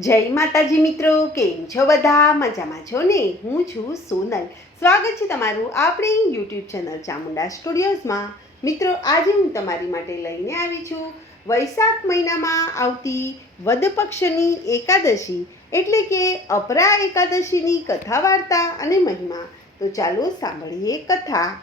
જય માતાજી મિત્રો, કેમ છો બધા? મજામાં છો ને? હું છું સોનલ. સ્વાગત છે તમારું આપણી યુટ્યુબ ચેનલ ચામુંડા સ્ટુડિયોઝમાં. મિત્રો, આજે હું તમારી માટે લઈને આવી છું વૈશાખ મહિનામાં આવતી વદ પક્ષની એકાદશી, એટલે કે અપરા એકાદશીની કથા વાર્તા અને મહિમા. તો ચાલો સાંભળીએ કથા.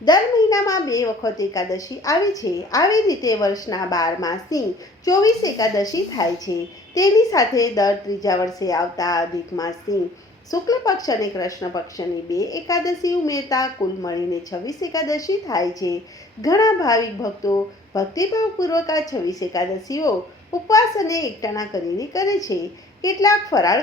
દર મહિનામાં બે વખત એકાદશી આવે છે. આવી રીતે વર્ષના બાર માસની ચોવીસ એકાદશી થાય છે. તેની સાથે દર ત્રીજા વર્ષે આવતા અધિક માસની શુક્લ પક્ષ અને કૃષ્ણ પક્ષની બે એકાદશી ઉમેરતા કુલ મળીને છવ્વીસ એકાદશી થાય છે. ઘણા ભાવિક ભક્તો ભક્તિભાવપૂર્વક આ છવ્વીસ એકાદશીઓ ઉપવાસ અને એકટાણા કરીને કરે છે. કેટલાક ફરાળ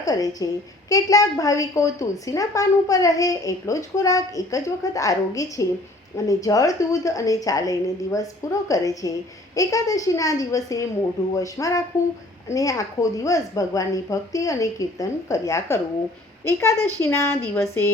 કરે છે. કેટલાક ભાવિકો તુલસીના પાન ઉપર રહે, એટલો જ ખોરાક એક જ વખત આરોગે છે. અને જળ દૂધ અને ચા લઈને દિવસ પૂરો કરે છે. એકાદશીના દિવસે મોઢું વશમાં રાખવું અને આખો દિવસ ભગવાનની ભક્તિ અને કીર્તન કર્યા કરવું. એકાદશીના દિવસે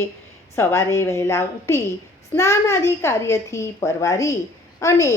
સવારે વહેલા ઉઠી સ્નાન આદિ કાર્યથી પરવારી અને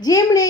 જેમણે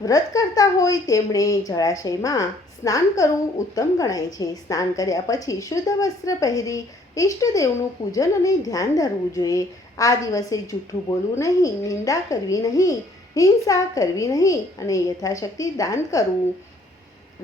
વ્રત કરતા હોય તેમણે જળાશયમાં સ્નાન કરવું ઉત્તમ ગણાય છે. સ્નાન કર્યા પછી શુદ્ધ વસ્ત્ર પહેરી ઈષ્ટદેવનું પૂજન અને ધ્યાન ધરવું જોઈએ. આ દિવસે જૂઠું બોલવું નહીં, નિંદા કરવી નહીં, હિંસા કરવી નહીં અને યથાશક્તિ દાન કરવું.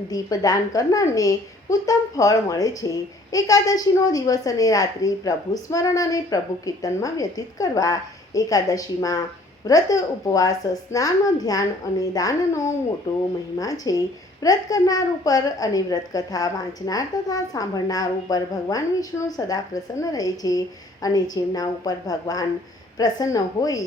દીપદાન કરનારને ઉત્તમ ફળ મળે છે. એકાદશીનો દિવસ અને રાત્રિ પ્રભુ સ્મરણ અને પ્રભુ કીર્તનમાં વ્યતીત કરવા. એકાદશીમાં વ્રત, ઉપવાસ, સ્નાન, ધ્યાન અને દાનનો મોટો મહિમા છે. વ્રત કરનાર ઉપર અને વ્રત કથા વાંચનાર તથા સાંભળનાર ઉપર ભગવાન વિષ્ણુ સદા પ્રસન્ન રહે છે અને જેમના ઉપર ભગવાન પ્રસન્ન હોય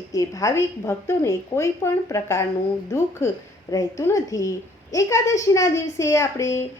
તે ભાવિક ભક્તોને કોઈ પણ પ્રકારનું દુઃખ રહેતું નથી. એકાદશીના દિવસે આપણે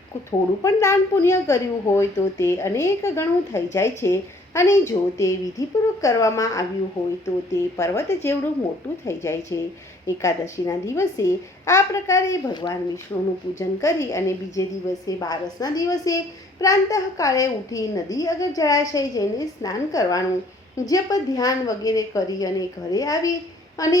થોડું પણ દાન પુણ્ય કર્યું હોય તો તે અનેક ગણું થઈ જાય છે. અને જો તે વિધિપૂર્વક કરવામાં આવ્યું હોય તો તે પર્વત જેવડું મોટું થઈ જાય છે. એકાદશીના દિવસે આ પ્રકારે ભગવાન વિષ્ણુનું પૂજન કરી અને બીજે દિવસે બારસના દિવસે પ્રાંતઃકાળે ઉઠી નદી અગર જળાશય જઈને સ્નાન કરવાનું, જપ, ધ્યાન વગેરે કરી અને ઘરે આવી અને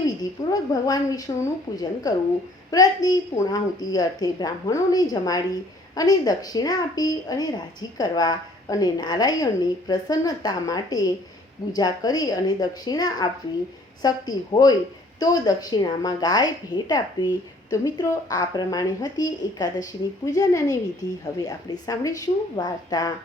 વિધિપૂર્વક ભગવાન વિષ્ણુનું પૂજન કરવું, વ્રતની પૂર્ણાહુતિ અર્થે બ્રાહ્મણોને જમાડી અને દક્ષિણા આપી અને રાજી કરવા અને નારાયણની પ્રસન્નતા માટે પૂજા કરી અને દક્ષિણા આપવી શક્તિ હોય તો દક્ષિણામાં ગાય ભેટ આપવી. તો મિત્રો, આ પ્રમાણે હતી એકાદશીની પૂજન અને વિધિ. હવે આપણે સાંભળીશું વાર્તા.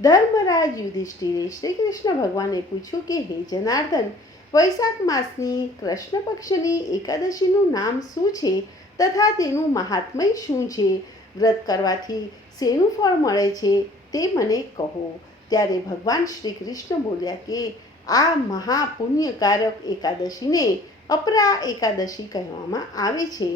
ધર્મરાજ યુધિષ્ઠિરે શ્રી કૃષ્ણ ભગવાને પૂછ્યું કે, હે જનાર્દન, વૈશાખ માસની કૃષ્ણ પક્ષની એકાદશીનું નામ શું છે? તથા તેનું મહાત્મય શું છે? વ્રત કરવાથી શેનું ફળ મળે છે તે મને કહો. ત્યારે ભગવાન શ્રી કૃષ્ણ બોલ્યા કે, આ મહાપુણ્યકારક એકાદશીને અપરા એકાદશી કહેવામાં આવે છે.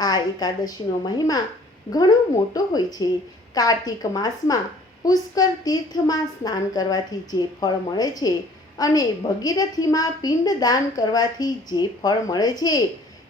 આ એકાદશીનો મહિમા ઘણો મોટો હોય છે. કાર્તિક માસમાં પુષ્કર તીર્થમાં સ્નાન કરવાથી જે ફળ મળે છે અને ભગીરથીમાં પિંડ દાન કરવાથી જે ફળ મળે છે,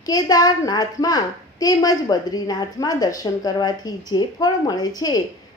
કેદારનાથમાં તેમજ બદ્રીનાથમાં દર્શન કરવાથી જે ફળ મળે છે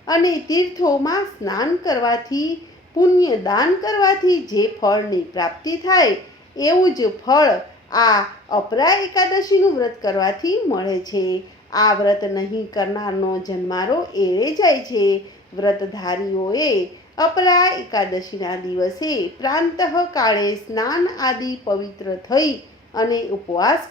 અને તીર્થોમાં સ્નાન કરવાથી, પુણ્ય દાન કરવાથી જે ફળની પ્રાપ્તિ થાય, એવું જ ફળ આ અપરા એકાદશીનું વ્રત કરવાથી મળે છે. આ વ્રત નહીં કરનારનો જન્મારો એળે જાય છે. વ્રતધારીઓએ અપરા એકાદશીના દિવસે પ્રાંતઃ કાળે સ્નાન આદિ પવિત્ર થઈ અને ઉપવાસ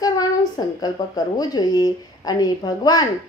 કરવાનો સંકલ્પ કરવો જોઈએ અને ભગવાન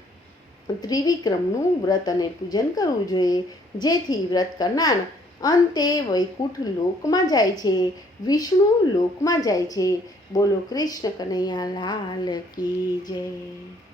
ત્રિવિક્રમનું વ્રત અને પૂજન કરવું જોઈએ. જેથી વ્રત કરનાર અંતે વૈકુંઠ લોકમાં જાય છે, વિષ્ણુ લોકમાં જાય છે. બોલો કૃષ્ણ કનૈયા, લાલ કી જય.